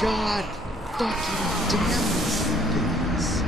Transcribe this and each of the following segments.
god fucking damn these things.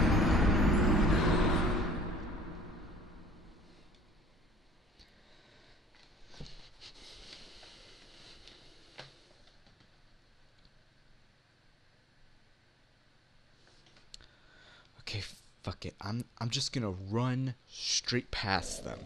Okay, fuck it. I'm I'm just gonna run straight past them.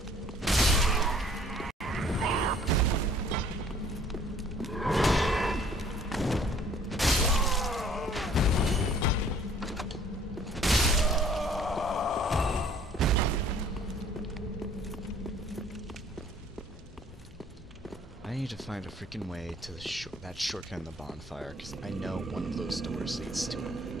Find a freaking way to shor that shortcut in the bonfire, because I know one of those doors leads to it.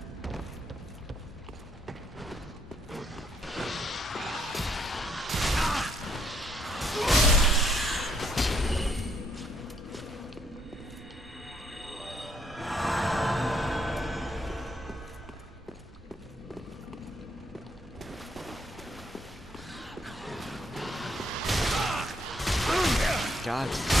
God.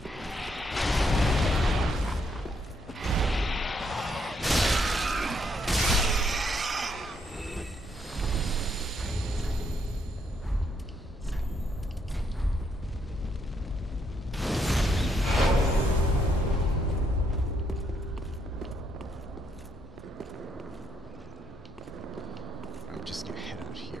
Out here.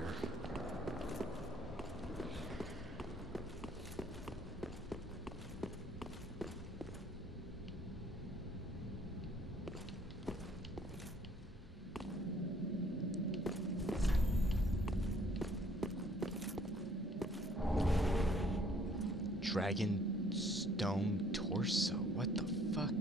Dragon stone torso. What the fuck?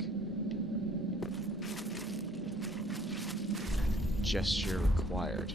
Gesture required.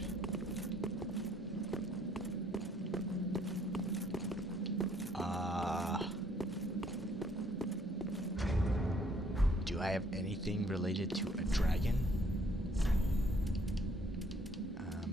Uh, do I have anything related to a dragon? Um,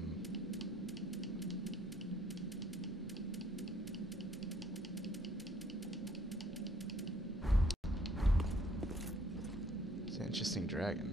it's an interesting dragon.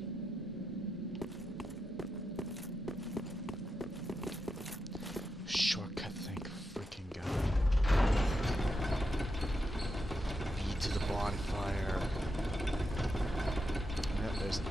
Shortcut, thank freaking God. Be to the bonfire. Yep, there's an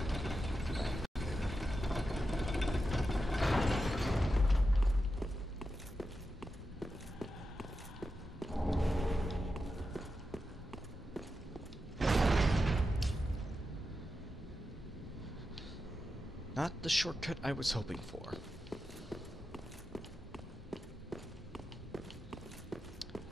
Not the shortcut I was hoping for.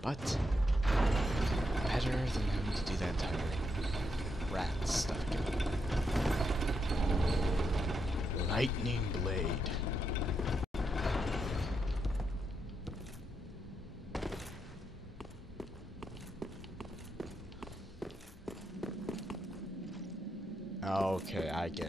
But better than having to do that entire rat stuff again. Lightning blade.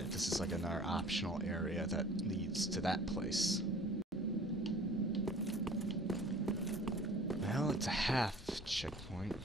I get it. This is like another optional area that leads to that place. Well, it's a half checkpoint.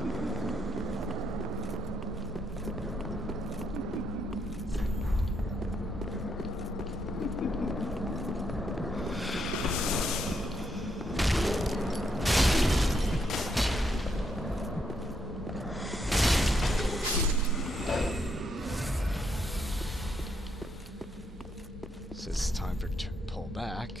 So it's time for to pull back.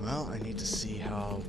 Well, I need to see how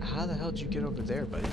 How the hell did you get over there, buddy?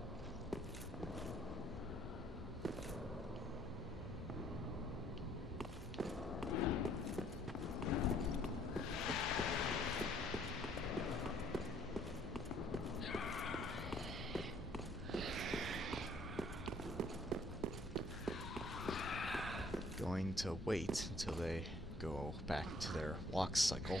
going to wait until they go back to their walk cycle.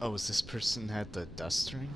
Oh, is this person had the dust ring?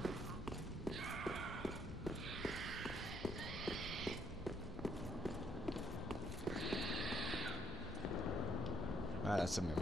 Ah, that's a mimic.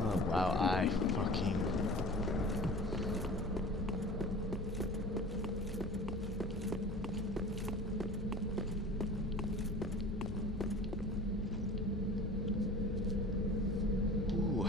Oh wow, I fucking Ooh.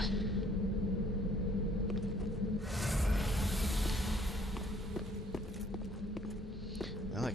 Well,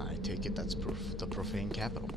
I. Take it that's prof the profane capital.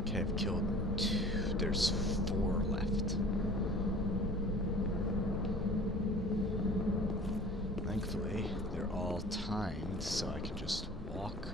Okay, I've killed two. There's four left. Thankfully, they're all timed, so I can just walk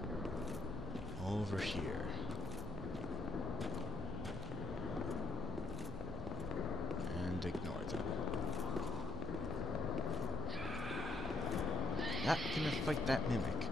over here. And ignore them. Not gonna fight that mimic.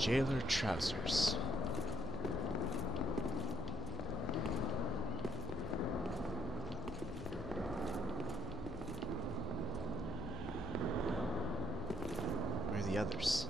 Jailer trousers. Where are the others?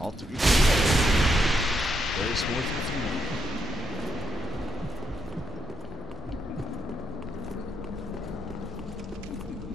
All three. There's more than three.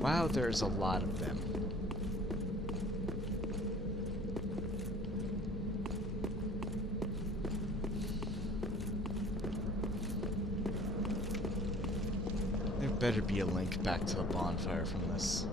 Wow, there's a lot of them. There better be a link back to the bonfire from this.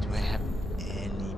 Do I have any...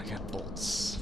I got bolts.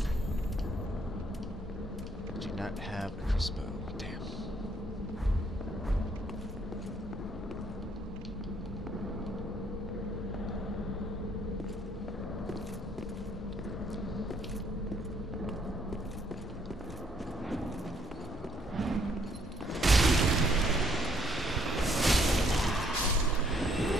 Do not have a crossbow. Damn.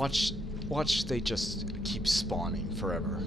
Watch, watch they just keep spawning forever.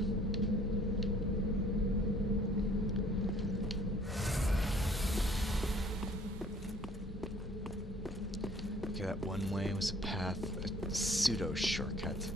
Okay, that one way was a path, a pseudo shortcut.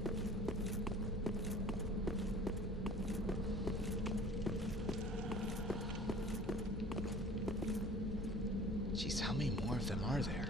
Jeez, how many more of them are there?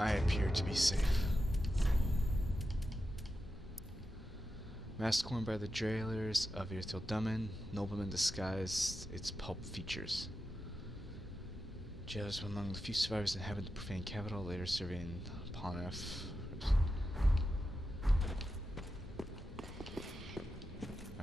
I appear to be safe. Masked by the jailers of Irithyll Dungeon, nobleman disguised its pulp features. Jailers were among the few survivors that inhabited the profane capital, later serving in Ponef.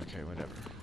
Okay, whatever.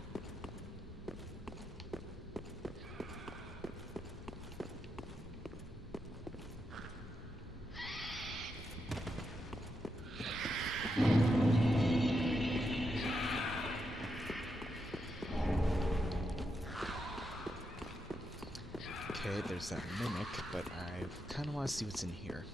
Okay, there's that mimic, but I kind of want to see what's in here.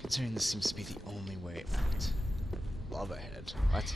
Considering this seems to be the only way out. Lava head. What?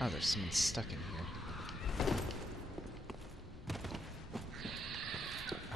Oh, there's someone stuck in here.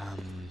Um.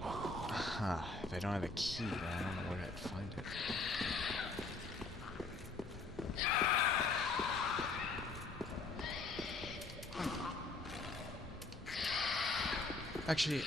Huh. If I don't have a key, then I don't know where I'd find it. Actually...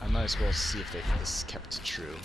I might as well see if they, this is kept true.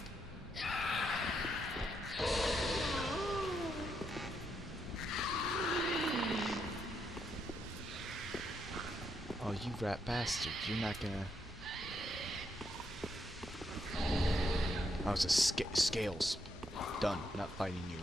You rat bastard. You're not gonna... Oh, it's a sca scales. Done. Not fighting you.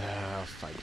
Uh, fight you.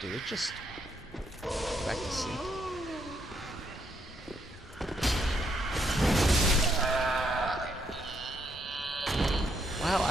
Did it just back to sleep?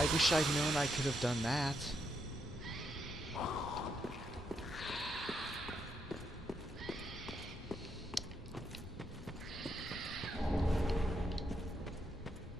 I wish I'd known I could have done that.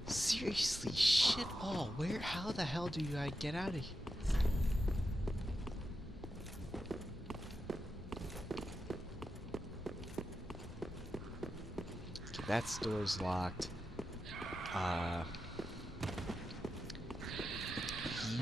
Seriously, shit all. Where, how the hell do I get out of here? That door's locked. Uh,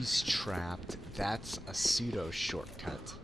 he's trapped. That's a pseudo shortcut.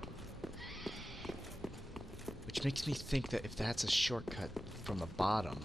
Which makes me think that if that's a shortcut from the bottom,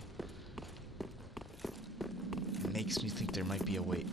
makes me think there might be a way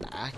back.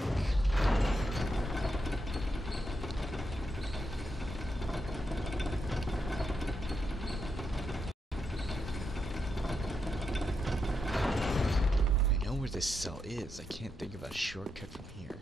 I know where this is. I can't think of a shortcut from here.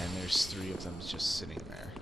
And there's three of them just sitting there.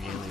Really?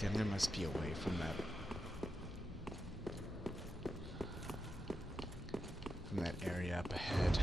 Damn, there must be away from that. From that area up ahead.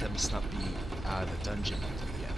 That must not be of the dungeon yet.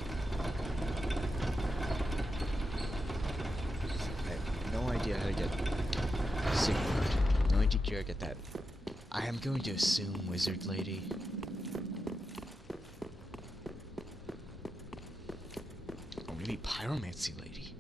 I have no idea how to get Sigmund. No idea how to get that. I am going to assume wizard lady. Or maybe pyromancy lady.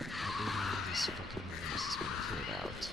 I believe this fucking room is being cleared out.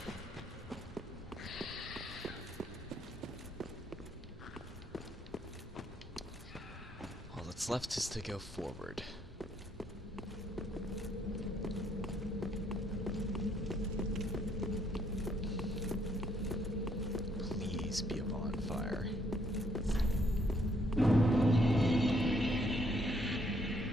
All that's left is to go forward.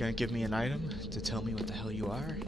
Gonna give me an item to tell me what the hell you are?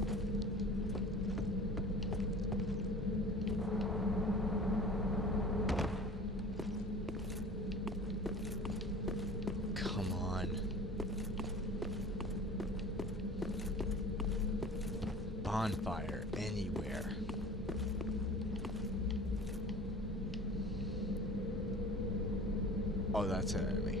Oh, that's an enemy.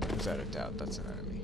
Without a doubt, that's an enemy.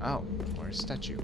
Oh, or a statue.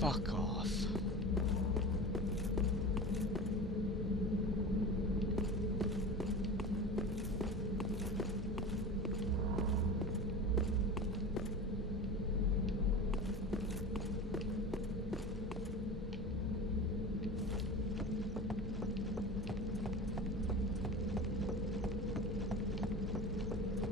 Fuck off.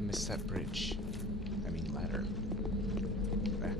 Missed that bridge. I mean ladder. Eh.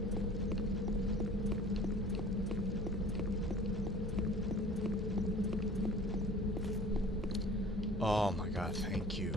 Oh my god, thank you.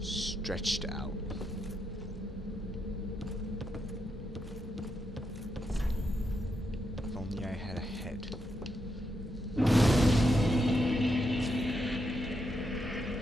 Stretched out. If only I had a head.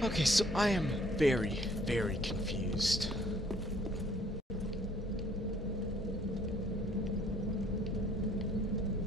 Okay, so I am very, very confused.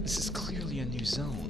This is clearly a new zone.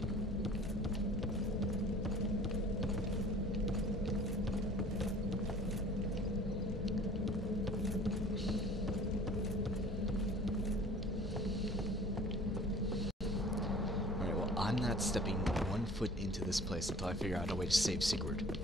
Alright, well, I'm not stepping one foot into this place until I figure out a way to save Sigurd.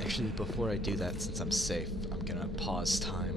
Actually, I do that, since I'm safe, I'm gonna pause time.